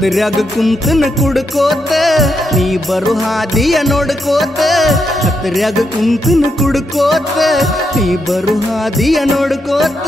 ಕತ್ತರ್ಯಾಗ ಕುಂತನ ಕುಡ್ಕೋತ ನೀ ಬರು ಹಾದಿಯ ನೋಡ್ಕೋತ ಕತ್ತರ್ಯಾಗ ಕುಂತನ ಕುಡ್ಕೋತ ನೀ ಬರು ಹಾದಿಯ ನೋಡ್ಕೋತ.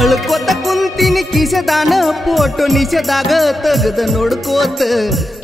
ಅಳ್ಕೋತ ಕುಂತಿನಿ ಕಿಸದಾನ, ಫೋಟೋ ನಿಷದಾಗ ತೆಗೆದ ನೋಡ್ಕೋತ.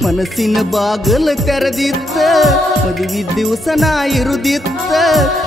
ಮನಸ್ಸಿನ ಬಾಗಲ ತೆರೆದಿತ್ತ, ಮದುವೆ ದಿವಸ ನಾ ಇರುದಿತ್ತ.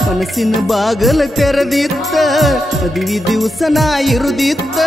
ಮನಸ್ಸಿನ ಬಾಗಲ ತೆರೆದಿತ್ತ, ಮದುವೆ ದಿವಸ ನಾ ಇರುದಿತ್ತ.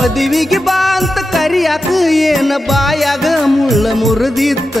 ಮದುವೆಗೆ ಬಾ ಅಂತ ಕರಿಯಾಕ ಏನ ಬಾಯಾಗ ಮುಳ್ಳ ಮುರಿದಿತ್ತ.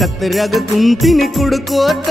ಕತ್ತರಾಗ ಕುಂತಿನಿ ಕುಡ್ಕೋತ.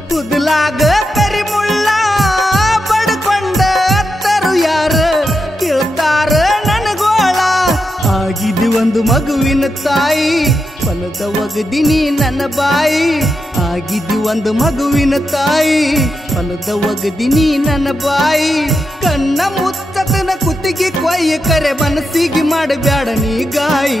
ಒಗದಿನಿ ನನ್ನ ಬಾಯಿ. ಕಣ್ಣ ಮುಚ್ಚತನ ಕುತ್ತಿಗೆ ಕೊಯ್ಯ ಕರೆ ಮನಸ್ಸಿಗೆ ಮಾಡಬ್ಯಾಡ ನೀ ಗಾಯಿ.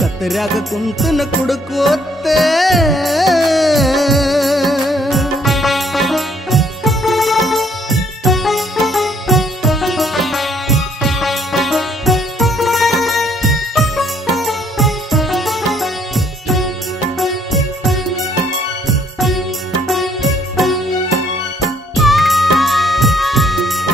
ಕತ್ತರಾಗ ಕುಂತನ ಕುಡ್ಕೋತ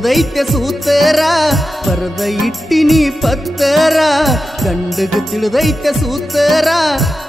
ತಿಳಿದೈತೆ ಸೂತರ? ಬರದ ಇಟ್ಟಿನಿ ಪತ್ತರ? ಗಂಡಗ ತಿಳಿದೈತೆ ಸೂತರ?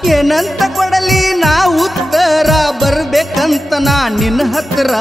ಏನಂತ ಕೊಡಲಿ ನಾ ಉತ್ತರ? ಬರ್ಬೇಕಂತ ನಾ ನಿನ್ನ ಹತ್ರ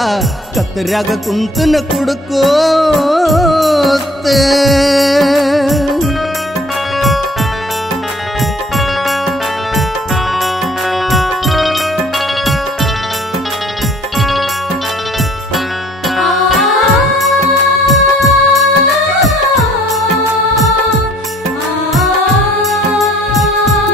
ಕತ್ತರ್ಯಾಗ ಕುಂತನ ಕುಡ್ಕೋತ.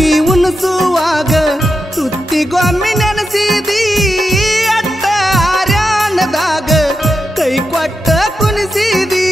ಸ್ಯಾವಿಗಿ ಸುವಾಗ ತುತ್ತಿಗೊಮ್ಮೆ ನೆನೆಸಿದಿ ಅಟ್ಟ ಆರ್ಯಾನದಾಗ ಕೈ ಕೊಟ್ಟ ಕುಣಿಸಿದಿ.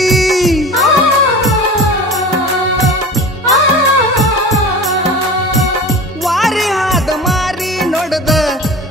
ವಾರಿ ಆದ ಮಾರಿ ನೋಡದ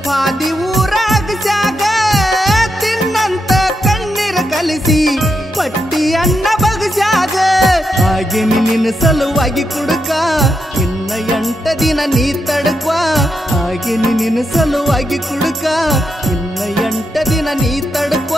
ಪಾದಿ ಊರಾಗ ಜಾಗ ತಿನ್ನಂತ ಕಣ್ಣೀರ ಕಲಿಸಿ ಪಟ್ಟಿ ಅನ್ನ ಹಾಗೆ ನಿನ್ನ ಸಲುವಾಗಿ ಕುಡುಕ ಇನ್ನ ಎಂಟ ದಿನ ನೀ ತಡಕ್ವ ಹಾಗೆ ನಿನ್ನ ಸಲುವಾಗಿ ಕುಡುಕ. ಇನ್ನ ಎಂಟ ದಿನ ನೀ ತಡಕ್ವ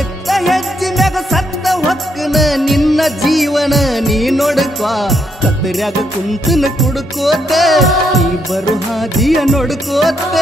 ಎತ್ತ ಹೆಜ್ಜೆ ಮ್ಯಾಗ ಸತ್ತ ಹೊಕ್ಕನ ನಿನ್ನ ಜೀವನ ನೀ ನೋಡಕ್ವ ಕದ್ರಾಗ ಕುಂತನ ಕುಡುಕೋತ, ನೀ ಬರು ಹಾದಿಯ ನೋಡ್ಕೋತ.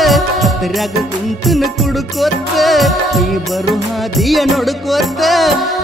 ಕದ್ರಾಗ ಕುಂತನ ಕುಡುಕೋತ, ನೀ ಬರು ಹಾದಿಯ ನೋಡ್ಕೋತ.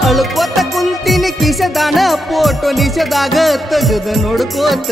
ಅಳ್ಕೋತ ಕುಂತಿನ ಕಿಶದಾನ, ಫೋಟೋ ನಿಶದಾಗ ತೆಗೆದ ನೋಡ್ಕೋತ.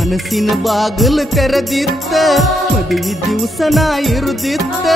ಮನಸ್ಸಿನ ಬಾಗಿಲು ತೆರೆದಿತ್ತ ಮದುವೆ ದಿವಸ ನಾ ಇರುದಿತ್ತ.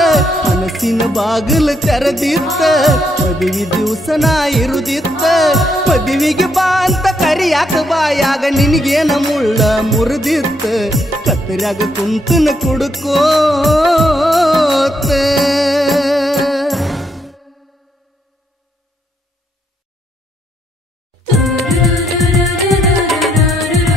ಮನಸ್ಸಿನ ಬಾಗಿಲು ತೆರೆದಿತ್ತ ಮದುವೆ ದಿವಸ ನಾ ಇರುದಿತ್ತ. ಮದುವೆಗೆ ಬಾ ಅಂತ ಕರಿಯಾಕ ಬಾಯಾಗ ನಿನಗೇನ ಮುಳ್ಳ ಮುರಿದಿತ್ತ. ಕತ್ತರ್ಯಾಗ ಕುಂತನ ಕುಡ್ಕೋತ.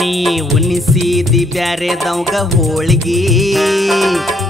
ನೀ ಉಣಿಸಿದಿ ಬ್ಯಾರೆದವಂಗ ಹೋಳಿಗೆ.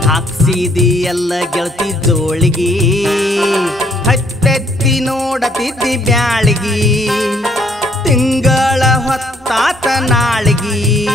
ಹಾಕ್ಸಿದಿ ಎಲ್ಲ ಗೆಳತಿ ಜೋಳಿಗೆ. ಹತ್ತೆತ್ತಿ ನೋಡತಿದ್ದಿ ಬ್ಯಾಳಿಗಿ. ತಿಂಗಳ ಹೊತ್ತಾತ ನಾಳಿಗಿ.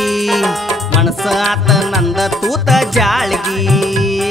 ಮನಸಾತ ನಂದ ತೂತ ಜಾಳಿಗಿ.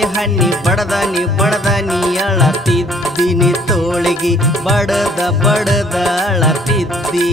ಹಣ್ಣಿ ಬಡದ ನೀ ಬಡದ ನೀ ಅಳತಿದ್ದಿನಿ ತೋಳಿಗಿ ಬಡದ ಬಡದ ಅಳತಿದ್ದಿ.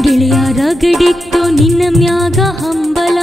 ಗೆಳೆಯರ ಗಡಿತ್ತು ನಿನ್ನ ಮ್ಯಾಗ ಹಂಬಲ.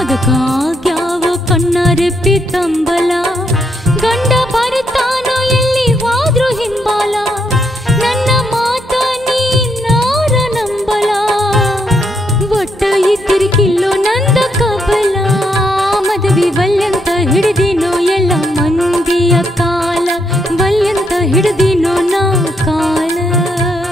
ಅದಕ್ಕಾಗ್ಯಾವ ಕಣ್ಣ ರೆಪ್ಪಿ ತಂಬಲ. ಗಂಡ ಬರುತ್ತಾನೋ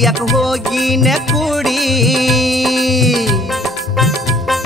ಜೋಡಿ ಕುಡಿಯಕ ಹೋಗಿನ ಕೂಡಿ.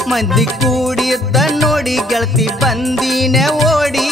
ಮಂದಿ ಕೂಡಿದ್ದ ನೋಡಿ ಗೆಳತಿ ಬಂದಿನ ಓಡಿ.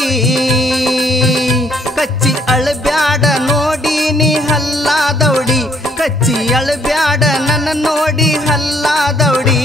ಕಚ್ಚಿ ಅಳಬ್ಯಾಡ ನೋಡಿ ನೀ ಹಲ್ಲಾದೌಡಿ. ಕಚ್ಚಿ ಅಳಬ್ಯಾಡ ನನ್ನ ನೋಡಿ ಹಲ್ಲಾದೌಡಿ.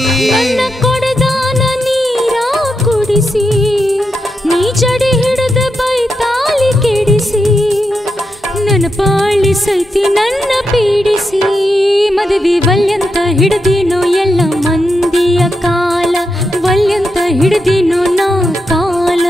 ಮದುವೆ ವಲ್ಯಂತ ಹಿಡಿದಿನೋ ಎಲ್ಲ ಮಂದಿಯ ಕಾಲ. ವಲ್ಯಂತ ಹಿಡಿದಿನೋ ನಾ ಕಾಲ.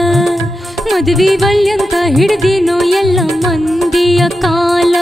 ಮದುವೆ ವಲ್ಯಂತ ಹಿಡಿದಿನೋ ಎಲ್ಲ ಮಂದಿಯ ಕಾಲ.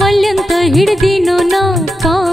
ವಲ್ಯಂತ ಹಿಡಿದಿನೋ ನಾ ಕಾಲ.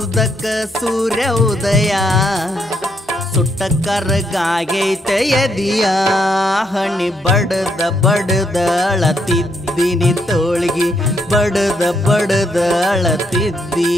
ಆಗುದಕ್ಕ ಸೂರ್ಯ ಉದಯ ಸುಟ್ಟ ಕರ್ಗಾಗೈತೆ ಎದಿಯ ಹಣಿ ಬಡದ ಬಡದ ಅಳತಿದ್ದೀನಿ ತೋಳಿಗೆ ಬಡದ ಬಡದ ಅಳತಿದ್ದಿ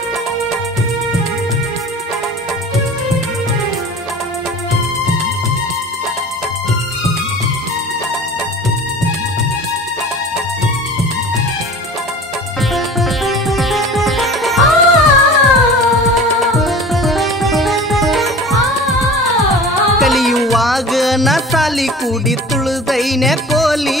ಕೂಡಿ ತುಳಿದೈನೆ ಕೋಲಿ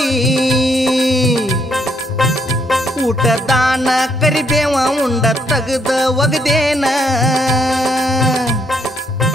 ಊಟದಾನ ಕರಿಬೇವ ಉಂಡ ತಗದ ಒಗದೇನ.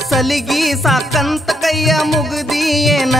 ಸಲಿಗಿ ಸಾಕಂತ ಕೈಯ ಮುಗ್ದಿಯೇನ.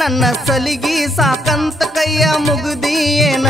ನನ್ನ ಸಲಿಗಿ ಸಾಕಂತ ಕೈಯ ಮುಗ್ದಿಯೇನ.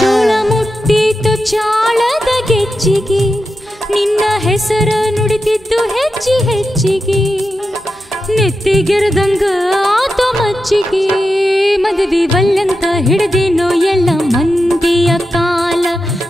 ಚೋಳ ಮುಟ್ಟಿತು ಚಾಳದ ಗೆಜ್ಜಿಗೆ, ನಿನ್ನ ಹೆಸರು ನುಡಿತಿದ್ದು ಹೆಚ್ಚಿ ಹೆಚ್ಚಿಗೆ. ನೆತ್ತಿಗೆರದಂಗ ಆತ ಮಚ್ಚಿಗೆ ಮದುವೆ ವಲ್ಯಂತ ಹಿಡಿದೇನೋ ಎಲ್ಲ ಮಂದಿಯ ಕಾಲ,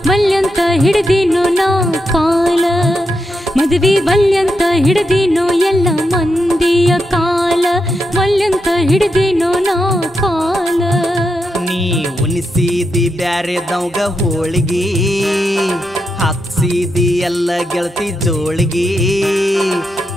ವಲ್ಯಂತ ಹಿಡಿದೇನೋ ನಾ ಕಾಲ. ಮದುವೆ ವಲ್ಯಂತ ಹಿಡಿದೇನೋ ಎಲ್ಲ ಮಂದಿಯ ಕಾಲ, ವಲ್ಯಂತ ಹಿಡಿದೇನೋ ನಾ ಕಾಲ. ನೀ ಬ್ಯಾರೆ ದವ್ಗೆ ಹೋಳಿಗೆ ಹಾಕ್ಸಿದಿ ಎಲ್ಲ ಗೆಳತಿ ಜೋಳಿಗೆ.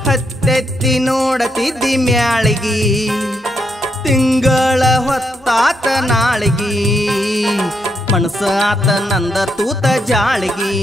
ಹತ್ತೆತ್ತಿ ನೋಡತಿದ್ದಿ ಮ್ಯಾಳಿಗಿ. ತಿಂಗಳ ಹೊತ್ತಾತ ನಾಳಿಗಿ. ಮನಸ ಆತ ನಂದ ತೂತ ಜಾಳಿಗಿ.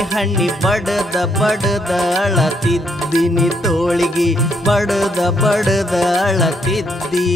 ಹಣ್ಣಿ ಬಡದ ಬಡದ ಅಳತಿದ್ದಿನಿ ತೋಳಿಗಿ. ಬಡದ ಬಡದ ಅಳತಿದ್ದಿ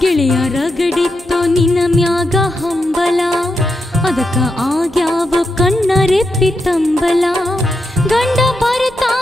ಗೆಳೆಯರ ಗಡಿತ್ತು ನಿನ್ನ ಮ್ಯಾಗ ಹಂಬಲ. ಅದಕ್ಕ ಆಗ್ಯಾವ ಕಣ್ಣ ಪಿತಂಬಲ ತಂಬಲ. ಗಂಡ ಬರ್ತಾನೋ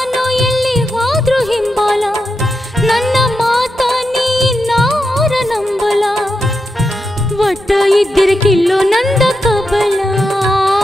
ಒಟ್ಟ ಇದ್ದಿರಕಿಲ್ಲೋ ನಂದ ಕಬಲ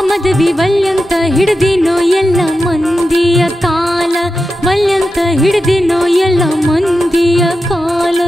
ಮದವಿ ವಲ್ಯಂತ ಹಿಡ್ದಿನೋ ಎಲ್ಲ ಮಂದಿಯ ಕಾಲ. ವಲ್ಯಂತ ಹಿಡ್ದಿನೋ ಎಲ್ಲ ಮಂದಿಯ ಕಾಲ.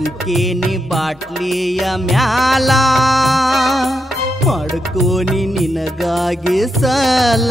ಬದುಕೇನಿ ಬಾಟ್ಲಿಯ ಮ್ಯಾಲ ಮಾಡ್ಕೋನಿ ನಿನಗಾಗಿ ಸಲ.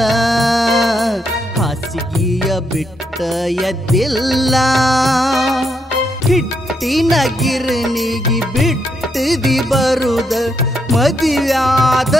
ಹಾಸಿಗೆಯ ಬಿಟ್ಟ ಎದ್ದಿಲ್ಲ. ಹಿಟ್ಟಿನ ಗಿರಣಿಗೆ ಬಿಟ್ಟದಿ ಬರುದ ಮದುವಾದ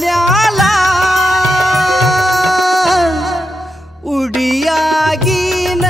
ಮ್ಯಾಲ. ಉಡಿಯಾಗಿನ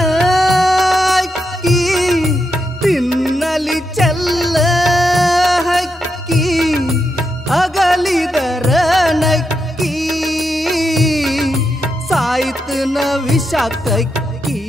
ವಿಷಕಕ್ಕಿ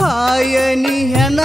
ಹಾಯನಿ ಹೆಣ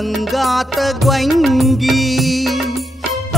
ತಿಂದಂಗಾತ ಗೊಂಗಿ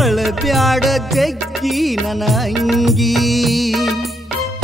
ಅಳಬ್ಯಾಡ ಜಗ್ಗಿ ನನ್ನ ಅಂಗಿ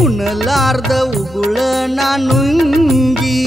ಉಣಲಾರ್ದ ಉಗುಳ ನಾನುಂಗಿ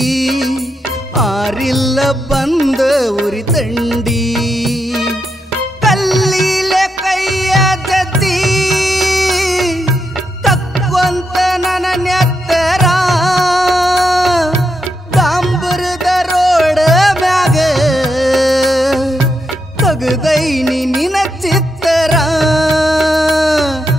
ಆರಿಲ್ಲ ಬಂದ ಉರಿ ತಂಡಿ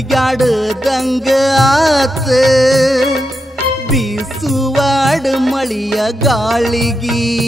ಬಿಗಾಡದಂಗ ಆತ ಬೀಸುವಾಡ ಮಳಿಯ ಗಾಳಿಗಿ.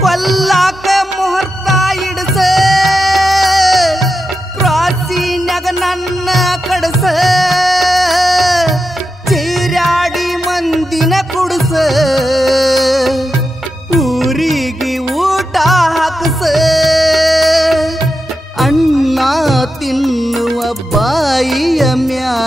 ಕೊಲ್ಲಾಕ ಮುಹೂರ್ತ ಇಡಸ. ಕ್ರಾಸಿನಾಗ ನನ್ನ ಕಡಸ. ಚೀರಾಡಿ ಮಂದಿನ ಕುಡಸ.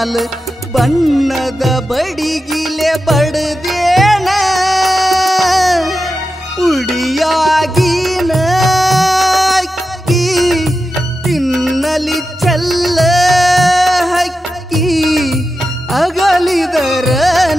ಕ್ರಾಸಿನ್ಯಾಗ ಬಣ್ಣದ ಬಡಿಗಿಲೆ ಬಡದೇನ ಉಡಿಯಾಗಿನ ಹಕ್ಕಿ ತಿನ್ನಲಿ ಚಲ್ಲ ಹಕ್ಕಿ ಅಗಲಿದರ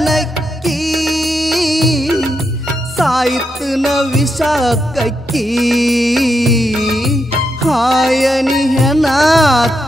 ನಕ್ಕಿ ಸಾಯ್ತನ ವಿಷಾಕಕ್ಕಿ ಹಾಯನಿ ಹೆನ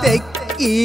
ತೆಕ್ಕಿ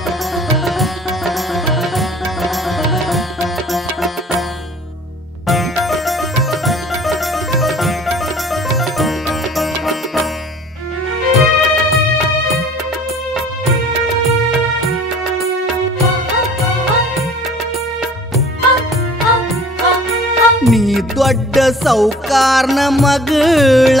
ಸೌಕಾರ್ನ ಮಗಳ.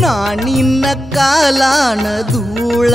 ನಾ ನಿನ್ನ ಕಾಲಾನ ಧೂಳ.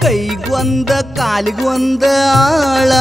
ಕೈಗೊಂದ ಕಾಲಿಗೊಂದ ಆಳ.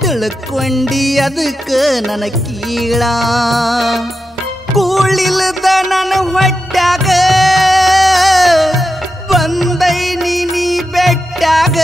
ತಿಳ್ಕೊಂಡಿ ಅದಕ್ಕೆ ನನ್ನ ಕೀಳ. ಕೂಳಿಲ್ದ ನನ್ನ ಹೊಟ್ಟಾಗ ಬಂದೈ ನೀ ಬೆಟ್ಟಾಗ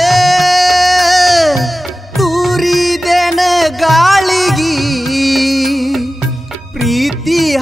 ತೂರಿದೆನ ಗಾಳಿಗಿ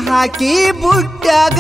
ಹಾಕಿ ಬುಟ್ಟಾಗ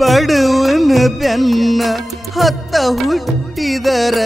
ಬಡವನ ಬೆನ್ನ ಹತ್ತ ಹುಟ್ಟಿದರ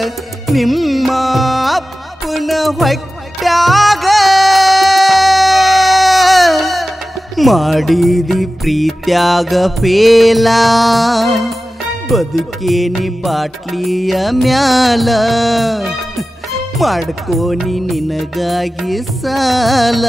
ನಿಮ್ಮ ಅಪ್ಪನ ಹೊಟ್ಟಾಗ ಮಾಡಿದಿ ಪ್ರೀತ್ಯಾಗ ಫೇಲ ಬದುಕೇನಿ ಬಾಟ್ಲಿಯ ಮ್ಯಾಲ, ಮಾಡ್ಕೋನಿ ನಿನಗಾಗಿ ಸಾಲ.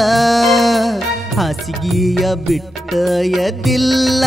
ಹಾಸಿಗೆಯ ಬಿಟ್ಟ ಎದ್ದಿಲ್ಲ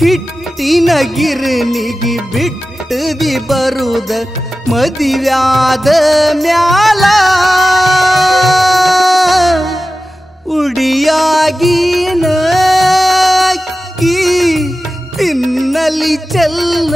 ಹಿಟ್ಟಿನ ಗಿರಣಿಗೆ ಬಿಟ್ಟದಿ ಬರುದ ಮದಿವ್ಯಾದ ಮ್ಯಾಲ. ಉಡಿಯಾಗಿನ ಅಕ್ಕಿ ತಿನ್ನಲಿ ಚೆಲ್ಲ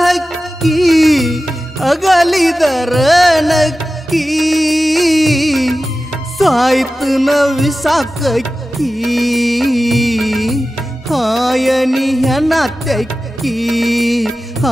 ಹಕ್ಕಿ ಅಗಲಿದರ ನಕ್ಕಿ. காய்த்துன விசாக்கி ஆயனி ஹனாத்தைக்கி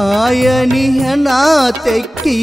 ஆயனி ஹனாத்தைக்கி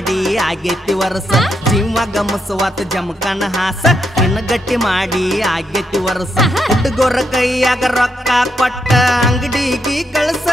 ಮಾಡಿ ಆಗೇತಿ ವರ್ಷ. ಜೀವ ಗಮಸುವತ್ ಜಮಕನ ಹಾಸ. ನಿನ್ನ ಗಟ್ಟಿ ಮಾಡಿ ಆಗೇತಿ ವರ್ಷ. ಹುಡುಗರ ಕೈಯಾಗ ರೊಕ್ಕ ಕೊಟ್ಟ ಅಂಗಡಿಗೆ ಕಳಸ.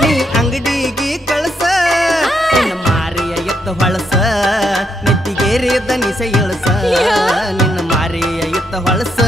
ನೀ ಅಂಗಡಿಗೆ ಕಳಸ. ನಿನ್ನ ಮಾರಿಯ ಎತ್ತ ಹೊಳಸ. ನೆತ್ತಿಗೇರಿದ ನಿಸೆ ಇಳಸ. ನಿನ್ನ ಮಾರಿಯ ಎತ್ತ ಹೊಳಸ.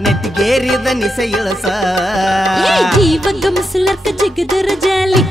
ನೆತ್ತಿಗೇರಿದ ನಿಸೆ ಇಳಸ. ಜೀವ ಗಮಸಲರ್ಕ ಜಗದರ ಜಿಗದರ ಜಾಲಿ.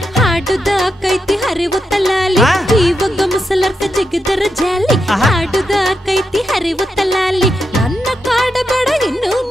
ಹಾಡುದ ಕೈತಿ ಹರಿವು ತಲಾಲಿ. ಜೀವ ಗಮಸಲರ್ಕ ಜಗದರ ಜಾಲಿ. ಆಹಾ. ಹಾಡುದ ಕೈತಿ ಹರಿವು ತಲಾಲಿ. ನನ್ನ ಕಾಡಬೇಡ ಇನ್ನೂ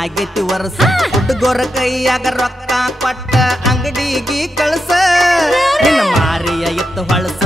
ಆಗೈತಿ ವರ್ಷ. ಹುಡುಗೋರ ಕೈಯಾಗ ರೊಕ್ಕ ಕೊಟ್ಟ ಅಂಗಡಿಗೆ ಕಳಸ. ನಿನ್ನ ಮಾರಿಯ ಎತ್ತು ಹೊಳಸ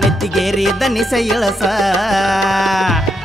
ನೆತ್ತಿಗೇರಿ ದನಿಸ ಇಳಸ.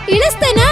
ಇಳಿಸ್ತೇನಾ?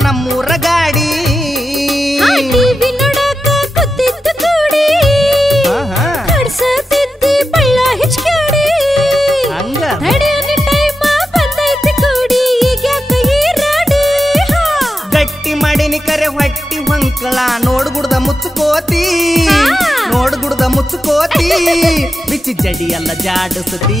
ಮುಚ್ಚುಕೋತಿ ಬಿಚ್ಚಿ ಜಡಿ ಎಲ್ಲ ಜಾಡಸತಿ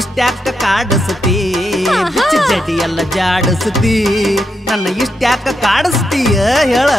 ಇಷ್ಟ್ಯಾಕ ಕಾಡಸತಿ. ಬಿಚ್ಚಿ ಜಡಿ ಎಲ್ಲ ಜಾಡಸತಿ ನನ್ನ ಇಷ್ಟ್ಯಾಕ ಕಾಡಿಸ್ತೀಯ ಹೇಳ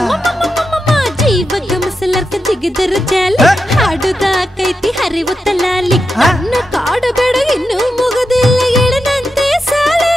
ಜೀವಕ ಜೀವ ಗಮಸಲರ್ಕ ಜಿಗಿದರ ಜಾಲಿ? ಹಾಡುದಾಕೈತಿ ಹರಿವು ತಲಾಲಿ ನನ್ನ ನನ್ನ ಕಾಡಬೇಡ ಇನ್ನು ಮುಗದಿಲ್ಲ ಎಳನಂತೆ ಸಾಲೆ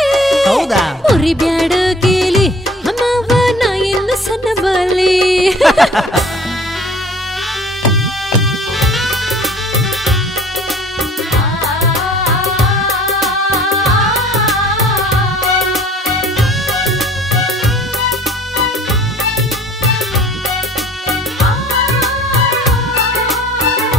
ಹೌದಾ? ಮುರಿ ಬ್ಯಾಡ ಕೇಳಿ ಅಮ್ಮವ ನಾ ಇನ್ನು ಸಣ್ಣ ಬಾಲಿ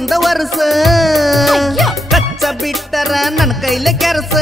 ತಡ್ಕೋಲಿ ಹಂಗೊಂದ ವರ್ಷ ಅಯ್ಯೋ. ಕಚ್ಚ ಬಿಟ್ಟರ ನನ್ನ ಕೈಲೆ ಕೆರಸ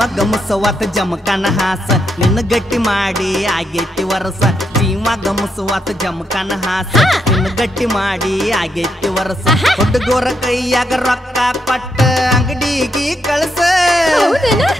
ಜೀ ಮಗ ಮುಸವಾತ ಜಮಕನ ಹಾಸ. ನಿನ್ನ ಗಟ್ಟಿ ಮಾಡಿ ಆಗೈತಿ ವರ್ಷ ಜೀವ ಗಮಸುವಾತ ಜಮಕನ ಹಾಸ. ನಿನ್ನ ಗಟ್ಟಿ ಮಾಡಿ ಆಗೈತಿ ವರಸ. ಹುಡುಗೋರ ಕೈಯಾಗ ರೊಕ್ಕ ಪಟ್ಟ ಅಂಗಡಿಗಿ ಕಳಸ.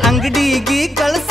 ಅಂಗಡಿಗಿ ಕಳ್ಸ.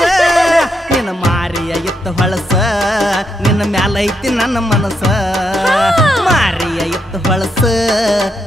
ನಿನ್ನ ಮಾರಿಯ ಎತ್ತ ಹೊಳಸ. ನಿನ್ನ ಮ್ಯಾಲ ಐತಿ ನನ್ನ ಮನಸ. ಮಾರಿಯ ಎತ್ತ ಹೊಳಸ.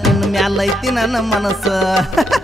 ನಿನ್ನ ಮ್ಯಾಲ ಐತಿ ನನ್ನ ಮನಸ.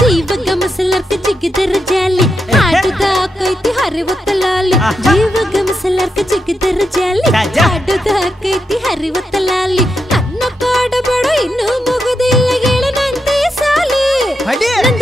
ಹಾ ಜೀವ ಗಮಸಲರ್ಕ ಜಿಗಿದರ ಜಾಲಿ ಹಾಡುದಾಕೈತಿ ಹರಿವತ್ತಲಾಲಿ ಆಹಾ. ಜೀವ ಗಮಸಲರ್ಕ ಜಿಗಿದರ ಜಾಲಿ ರಾಜ. ಹಾಡುದಾಕೈತಿ ಹರಿವತ್ತಲಾಲಿ ನನ್ನ ಕಾಡಬೇಡ ಇನ್ನೂ ಮುಗುದಿಲ್ಲ ಗೆಳನಂತೆ ಸಾಲಿ ಹೊಡಿ. ನಂದು ಗೆಳನಂತೆ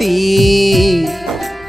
ಗೆಳತಿ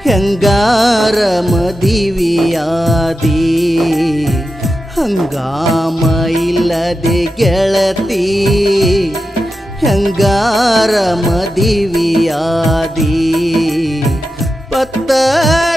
ಹೆಂಗಾರ ಮದಿವಿಯಾದಿ? ಹಂಗಾಮ ಇಲ್ಲದೆ ಗೆಳತಿ ಹೆಂಗಾರ ಮದಿವಿಯಾದಿ? ಪತ್ತರ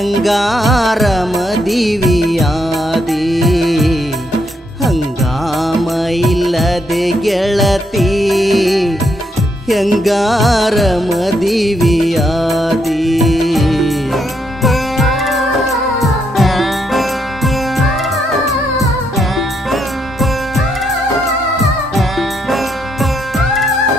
ಅಯ್ಯಂಗಾರಮದಿವಿಯಾದಿ ಹಂಗಾಮ ಇಲ್ಲದೆ ಗೆಳತಿ ಹೆಂಗಾರಮದಿವಿಯಾದಿ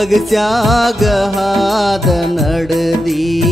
ಅಗಸ್ಯಾಗ ಹಾದ ನಡದಿ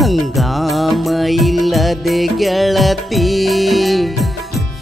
ಹಂಗಾಮ ಇಲ್ಲದೆ ಗೆಳತಿ.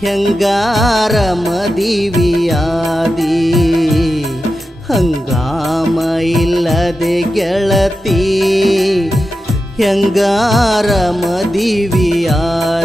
ಹೆಂಗಾರ ಮದಿವಿಯಾದಿ. ಹಂಗಾಮ ಇಲ್ಲದೆ ಗೆಳತಿ. ಹೆಂಗಾರ ಮದಿವಿಯಾದಿ.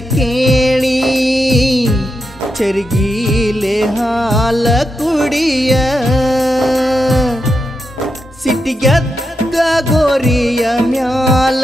ಕೇಳಿ ಚರ್ಗೀಲೆ ಹಾಲ ಕುಡಿಯ ಸಿಟಿಗೆದ್ದ ಗೋರಿಯ ಮ್ಯಾಲ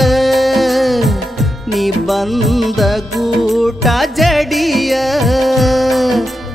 ನೀ ಬಂದ ಗೂಟ ಜಡಿಯ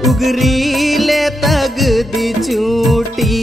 ಉಗುರೀಲೆ ತಗದಿ ಚೂಟಿ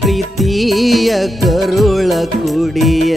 ಪ್ರೀತಿಯ ಕರುಳ ಕುಡಿಯ.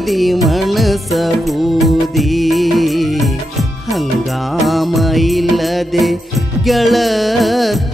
ಮಾಡಿದಿ ಮನಸ ಬೂದಿ ಹಂಗಾಮ ಇಲ್ಲದೆ ಗೆಳತಿ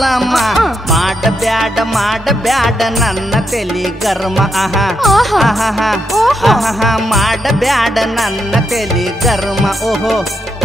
ಬಾರ ಮಲಮ್ಮ ಆ. ಮಾಡಬ್ಯಾಡ ಮಾಡಬ್ಯಾಡ ನನ್ನ ತಲಿ ಗರ್ಮ. ಆಹಾ ಆಹಾ. ಆಹಾ ಓಹೋ. ಆಹಾ ಮಾಡಬ್ಯಾಡ ನನ್ನ ತಲಿ ಗರ್ಮ. ಓಹೋ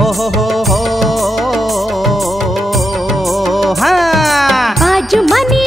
ಓಹೋ ಹೋ ಹೋ. ಹಾ. ಬಾಜು ಮನಿ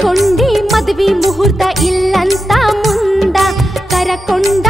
ಮಾಡ್ಕೊಂಡಿ ಮದ್ವಿ ಮುಹೂರ್ತ ಇಲ್ಲಂತ ಮುಂದ ಕರಕೊಂಡ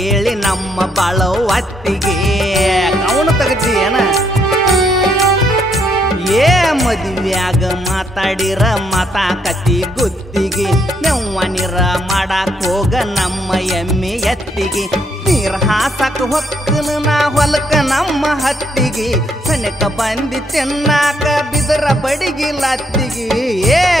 ನೀರ್ ಹೊತ್ತು ನಾ ಹೊಲಕ ನಮ್ಮ ಹತ್ತಿಗೆ. ಸನಕ ಬಂದಿ ತಿನ್ನಾಕ ಬಿದರ ಬಡಿಗಿ ಲತ್ತಿಗೆ. ಏ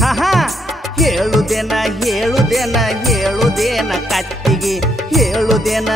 ಹಾ. ಹೇಳುದೇನ ಹೇಳುದೇನ ಹೇಳುದೇನ ಕತ್ತಿಗೆ. ಹೇಳುದೇನ.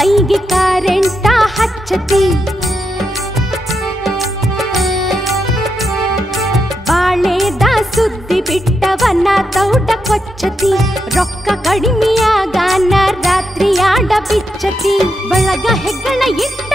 ಕೈಗೆ ಕರೆಂಟ ಹಚ್ಚತಿ. ಬಾಳೆದ ಸುದ್ದಿ ಬಿಟ್ಟವನ್ನ ತೌಟ ಕೊಚ್ಚತಿ. ರೊಕ್ಕ ಕಡಿಮೆಯಾಗ ರಾತ್ರಿ ಆಡ ಬಿಚ್ಚತಿ. ಬಳಗ ಹೆಗ್ಗಣ ಇಟ್ಟ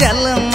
ಜಲಮ?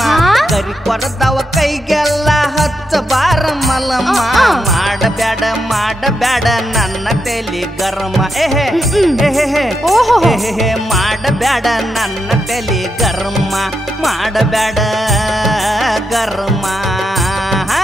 ಕರಿ ಕೊರದವ ಕೈಗೆಲ್ಲ ಹಚ್ಚ ಬಾರ ಮಲಮ್ಮ ಮಾಡಬೇಡ ಮಾಡಬೇಡ ಮಾಡಬ್ಯಾಡ ಮಾಡಬ್ಯಾಡ ನನ್ನ ತಲಿ ಗರಮ. ಏಹೆ ಎಹೆ ಏಹೆ ಹೇ ಮಾಡಬ್ಯಾಡ ನನ್ನ ತೆಲಿ ಗರಮ. ಮಾಡಬ್ಯಾಡ ಗರ್ಮಾ. ಹಾ.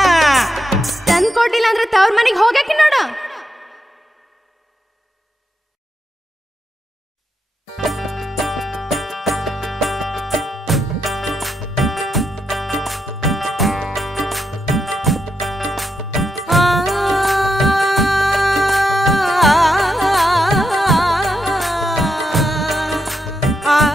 ತಂದ್ ಕೊಡ್ಲಿಲ್ಲ ಅಂದ್ರೆ ತವ್ರ ಮನೆಗೆ ಹೋಗಕ್ಕೆ ನೋಡು.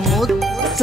ತಿಪ್ಪ್ಯಾಗ ಮುಚ್ಚ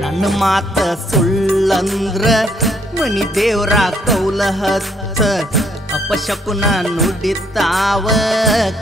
ನನ್ನ ಮಾತ ಸುಳ್ಳಂದ್ರ ಮನಿ ದೇವ್ರ ಕೌಲ ಹಚ್ಚ ಅಪಶಕುನ ನುಡಿತಾವ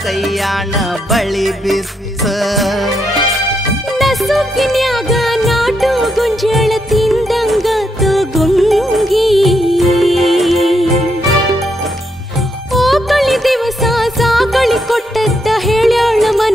ಕೈಯಾಣ ಬಳಿ ಬಿಚ್ಚ ನಸುಕಿನ್ಯಾಗ ನಾಟು ಗೊಂಜಾಳ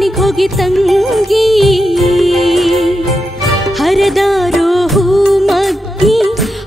ಮನಿಗ್ ಹೋಗಿ ತಂಗಿ. ಹರದಾರೋ ಹೂ ಮಗ್ಗಿ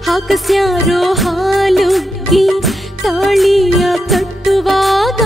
ಹಾಕಸ್ಯಾರೋ ಹಾಲುಗ್ಗಿ. ತಾಳಿಯ ಕಟ್ಟುವಾಗ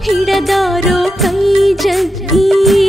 ಹಿಡದಾರೋ ಕೈ ಜಗ್ಗಿ.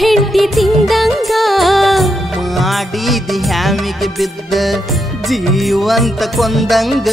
ಹೆಂಡತಿ ತಿಂದಂಗ? ಮಾಡಿದಿ ಹ್ಯಾಮಿಗೆ ಬಿದ್ದ ಜೀವಂತ ಕೊಂದಂಗ.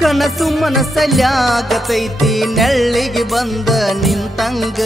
ಕನಸು ಮನಸಲ್ಯಾಗತೈತಿ ನೆಳ್ಳಿಗೆ ಬಂದ ನಿಂತಂಗ.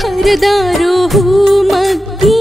ಹರದಾರೋ ಹೂ ಮಗ್ಗಿ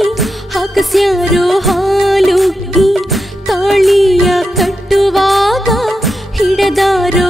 ಹಾಕಸ್ಯಾರೋ ಹಾಲುಗ್ಗಿ ತಾಳಿಯ ಕಟ್ಟುವಾಗ ಹಿಡದಾರೋ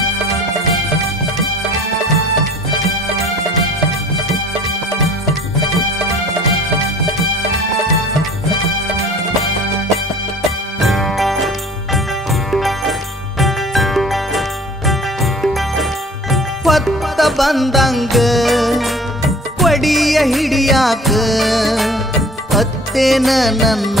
ಅತ್ತೇನ ನನ್ನ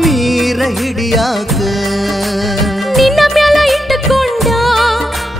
ನೀರ ಹಿಡಿಯಾಕ? ನಿನ್ನ ಮ್ಯಾಲ ಇಟ್ಟುಕೊಂಡ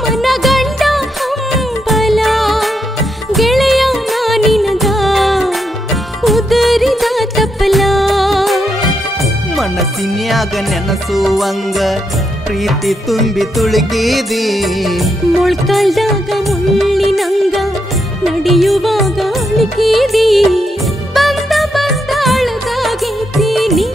ಮನ ಗಂಡ ಹಂಬಲ ಗೆಳೆಯ ನಾ ನಿನಗ ಉದರಿದ ತಪ್ಪಲ ಮನಸ್ಸಿನ್ಯಾಗ ನೆನಸುವಂಗ ಪ್ರೀತಿ ತುಂಬಿ ತುಳುಕಿದಿ. ಮೊಳ್ಕಲ್ದಾಗ ಮುಳ್ಳಿನಂಗ ನಡೆಯುವಾಗ ಅಳಿಕೀದಿ.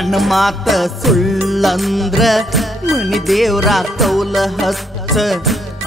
ನನ್ನ ಮಾತ ಸುಳ್ಳಂದ್ರ ಮನಿ ದೇವ್ರ ತೌಲ ಹಸ್ತ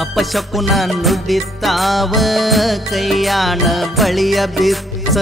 ಅಪಶಕುನ ನುಡಿತಾವ ಕೈಯಾಣ ಬಳಿಯ ಬಿಚ್ಚ.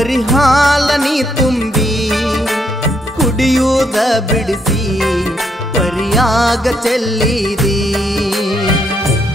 ಮರಿ ಹಾಲ ನೀ ತುಂಬಿ ಕುಡಿಯುವುದ ಬಿಡಿಸಿ ಪರಿಯಾಗ ಚೆಲ್ಲಿದಿ.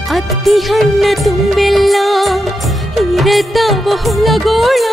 ಅತ್ತಿ ಹಣ್ಣ ತುಂಬೆಲ್ಲ ಇರತಾವ ಹುಳಗೋಳ.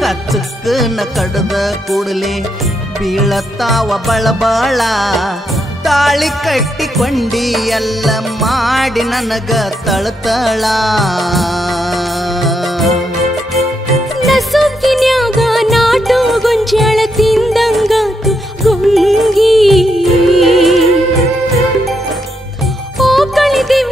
ಕಚ್ಚಕ್ಕನ ಕಡದ ಕೂಡಲೇ ಬೀಳತ್ತಾವ ಬಳಬಾಳ. ತಾಳಿ ಕಟ್ಟಿಕೊಂಡಿ ಎಲ್ಲ ಮಾಡಿ ನನಗ ತಳತಳ.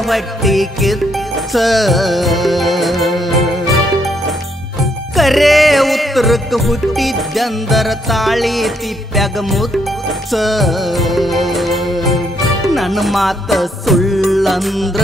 ಮಾಡ್ಯಾರ ಹೊಟ್ಟಿ ಕಿಚ್ಚ ಕರೆ ಉತ್ತರಕ್ಕೆ ಹುಟ್ಟಿದ್ದಂದರ ತಾಳಿ ತಿಪ್ಪ್ಯಾಗ ಮುಚ್ಚ ನನ್ನ ಮಾತ ಸುಳ್ಳಂದ್ರ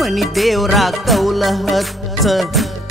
ಮನಿ ದೇವ್ರ ಕೌಲ ಹಚ್ಚ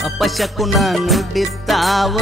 ಅಪಶಕುನ ನುಡಿತಾವ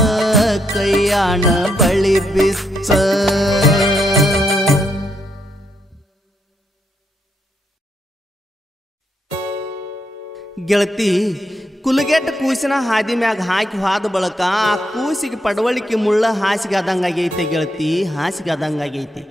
ಕೈಯಾಣ ಬಳಿ ಬಿಚ್ಚ ಗೆಳತಿ ಕುಲಗೆಟ್ಟ ಕೂಸಿನ ಹಾದಿ ಮ್ಯಾಗ ಹಾಕಿ ಹಾದ ಬಳಕ ಆ ಕೂಸಿಗೆ ಪಡವಳಿಕೆ ಮುಳ್ಳ ಹಾಸಿಗೆ ಆದಂಗಾಗೈತೆ ಗೆಳತಿ ಹಾಸಿಗೆ ಆದಂಗಾಗೈತಿ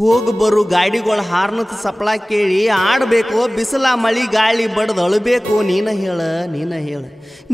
ಹೋಗಿ ಬರು ಗಾಡಿಗಳು ಹಾರ್ನತ್ ಸಪ್ಪಳ ಕೇಳಿ, ಆಡಬೇಕು, ಬಿಸಿಲ, ಮಳಿ, ಗಾಳಿ ಬಡ್ದು ಅಳಬೇಕು, ನೀನ ಹೇಳ ನೀನ ಹೇಳ.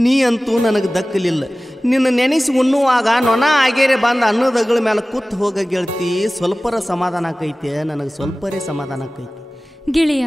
ನೀ ಅಂತೂ ನನಗೆ ದಕ್ಕಲಿಲ್ಲ. ನಿನ್ನ ನೆನೆಸಿ ಉಣ್ಣುವಾಗ ನೊಣ ಆಗೇರೆ ಬಂದ ಅನ್ನದಗಳ ಮೇಲೆ ಕೂತ್ ಹೋಗ ಗೆಳತಿ, ಸ್ವಲ್ಪರ ಸಮಾಧಾನ ಆಕೈತೆ, ನನಗೆ ಸ್ವಲ್ಪರೇ ಸಮಾಧಾನ ಆಕೈತಿ. ಗೆಳೆಯ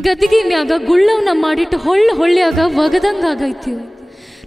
ಗದಿಗೆ ಮ್ಯಾಗ ಗುಳ್ಳವನ್ನ ಮಾಡಿಟ್ಟು ಹೊಳ್ಳು ಹೊಳ್ಳ್ಯಾಗ ಒಗದಂಗಾಗೈತಿ.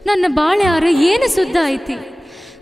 ನನ್ನ ಬಾಳ್ಯಾರ ಏನು ಸುದ್ದ ಐತಿ?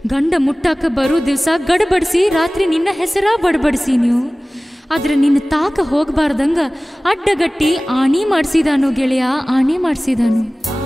ಗಂಡ ಮುಟ್ಟಾಕ ಬರೋ ದಿವಸ ಗಡಬಡಿಸಿ ರಾತ್ರಿ ನಿನ್ನ ಹೆಸರ ಬಡಬಡಿಸಿ ನೀವು. ಆದ್ರೆ ನಿನ್ನ ತಾಕ ಹೋಗಬಾರ್ದಂಗ ಅಡ್ಡಗಟ್ಟಿ ಆಣಿ ಮಾಡಿಸಿದಾನು ಗೆಳೆಯ, ಆಣಿ ಮಾಡಿಸಿದಾನು.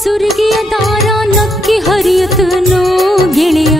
ಸುರಿಗೆಯ ದಾರ ನಕ್ಕಿ ಹರಿಯತನೋ ಗೆಳೆಯ.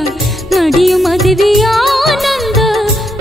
ನಡಿಯು ಮದುವೆಯ ಆನಂದ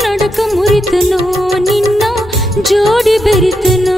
ನಡಕ ಮುರಿತನೋ ನಿನ್ನ ಜೋಡಿ ಬೆರಿತನೋ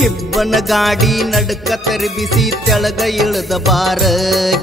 ನಿಬ್ಬನ ಗಾಡಿ ನಡುಕ ತರಬಿಸಿ ತೆಳಗ ಇಳದ ಬಾರ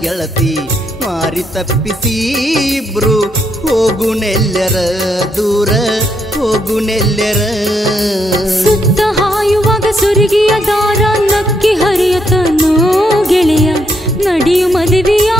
ಗೆಳತಿ ಮಾರಿ ತಪ್ಪಿಸಿ ಇಬ್ರು ಹೋಗು ನೆಲ್ಲೆರ ದೂರ ಹೋಗುನೆಲ್ಲರ ಸುತ್ತ ಹಾಯುವಾಗ ಸುರಿಗೆಯ ದಾರ ನಕ್ಕಿ ಹರಿಯತನೋ ಗೆಳೆಯ. ನಡಿಯು ಮದುವೆಯ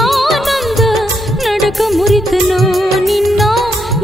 ನಂದ ನಡಕ ಮುರಿತನೋ ನಿನ್ನ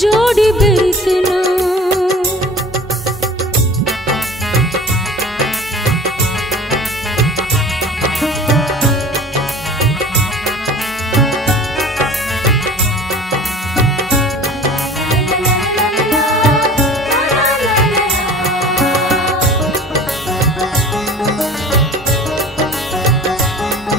ಜೋಡಿ ಬೆರಿತನೋ.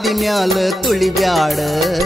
ಎದಿ ಮ್ಯಾಲ ತುಳಿಬ್ಯಾಡ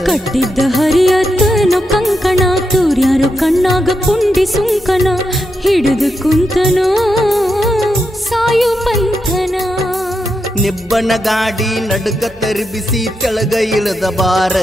ಕಟ್ಟಿದ್ದ ಹರಿಯತ್ತನು ಕಂಕಣ ತೂರ್ಯಾರು ಕಣ್ಣಾಗ ಪುಂಡಿ ಸುಂಕನ ಹಿಡಿದು ಕುಂತನೋ ಸಾಯು ಪಂಥನ. ನಿಬ್ಬಣ ಗಾಡಿ ನಡುಕ ತರ್ಬಿಸಿ ಕೆಳಗ ಇಳದ ಬಾರ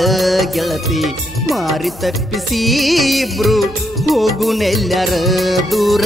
ಗೆಳತಿ ಮಾರಿ ತಪ್ಪಿಸಿ ಇಬ್ರು ಹೋಗು ನೆಲ್ಯಾರ ದೂರ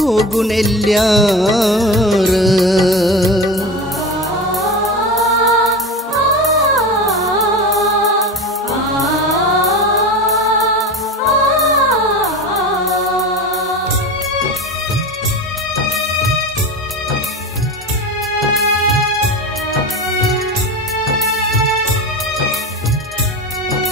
ಹೋಗು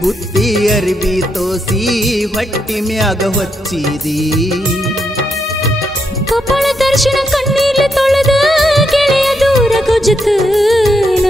ಬುತ್ತಿ ಅರಿವಿ ತೋಸಿ ಹೊಟ್ಟಿ ಮ್ಯಾಗ ಹೊಚ್ಚಿದಿ. ಕಪಾಳ ದರ್ಶನ ಕಣ್ಣೀರ್ಲೆ ತೊಳೆದ ಗೆಳೆಯ ದೂರ ಗುಜತನ.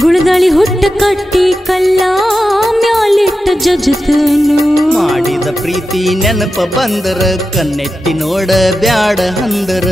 ಗುಳದಾಳಿ ಹುಟ್ಟ ಕಟ್ಟಿ ಕಲ್ಲ ಮ್ಯಾಲಿಟ್ಟ ಜಜತನು. ಮಾಡಿದ ಪ್ರೀತಿ ನೆನಪ ಬಂದರ ಕನ್ನೆಟ್ಟಿ ನೋಡ ಬ್ಯಾಡ ಅಂದರ.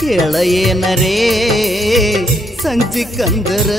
ಕೇಳ ಏನರೇ ಸಂಜಿ ಕಂದರ.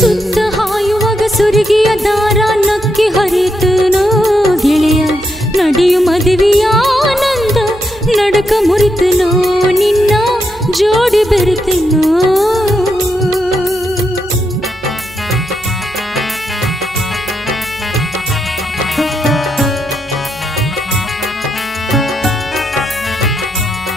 ಸುತ್ತ ಸುರಿಗಿಯ ದಾರ ನಕ್ಕಿ ಹರಿತನು ಗೆಳೆಯ. ನಡೆಯು ಮದುವೆಯ ಆನಂದ ನಡಕ ಮುರಿತನೋ ನಿನ್ನ ಜೋಡಿ ಬೆರೆತನೋ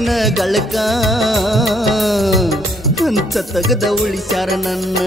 ಬಿದಿರಿನ ಗಳಕ ಹಂಚ ತಗದ ಉಳಿಸ್ಯಾರ ನನ್ನ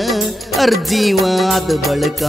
ಅರ್ಜೀವಾದ ಬಳಕ.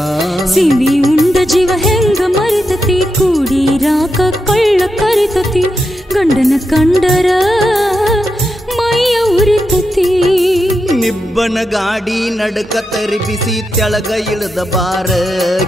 ಸಿಮಿ ಉಂಡ ಜೀವ ಹೆಂಗ ಮರಿತತಿ ಕೂಡಿರಾಕ ಕಳ್ಳ ಕರಿತತಿ ಗಂಡನ ಕಂಡರ ಮೈಯ ಉರಿತತಿ ನಿಬ್ಬನ ಗಾಡಿ ನಡಕ ತರಿಪಿಸಿ ತೆಳಗ ಇಳದ ಬಾರ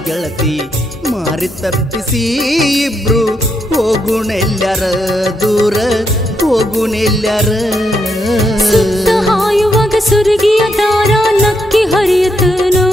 ಗೆಳತಿ ಮಾರಿ ತಪ್ಪಿಸಿ ಇಬ್ರು ಎಲ್ಲರ ದೂರ ಸುತ್ತ ಹಾಯುವಾಗ ಸುರುಗಿಯ ದಾರ ನಕ್ಕಿ ಹರಿಯತನೋ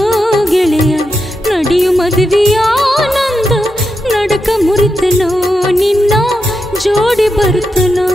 ಗೆಳೆಯ. ನಡೆಯು ಮದುವೆಯ ಆನಂದ ನಡಕ ಮುರಿತನೋ ನಿನ್ನ ಜೋಡಿ ಬರುತ್ತನೋ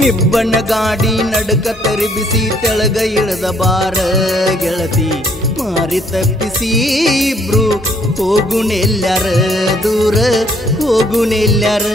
ನಿಬ್ಬಣ್ಣ ಗಾಡಿ ನಡಕ ತರಿಬಿಸಿ ತೆಳಗ ಇಳದ ಬಾರ ಗೆಳತಿ ಮಾರಿ ತಪ್ಪಿಸಿ ಇಬ್ರು ಹೋಗುನೆಲ್ಲರ ದೂರ ಹೋಗುಣೆಲ್ಯಾರ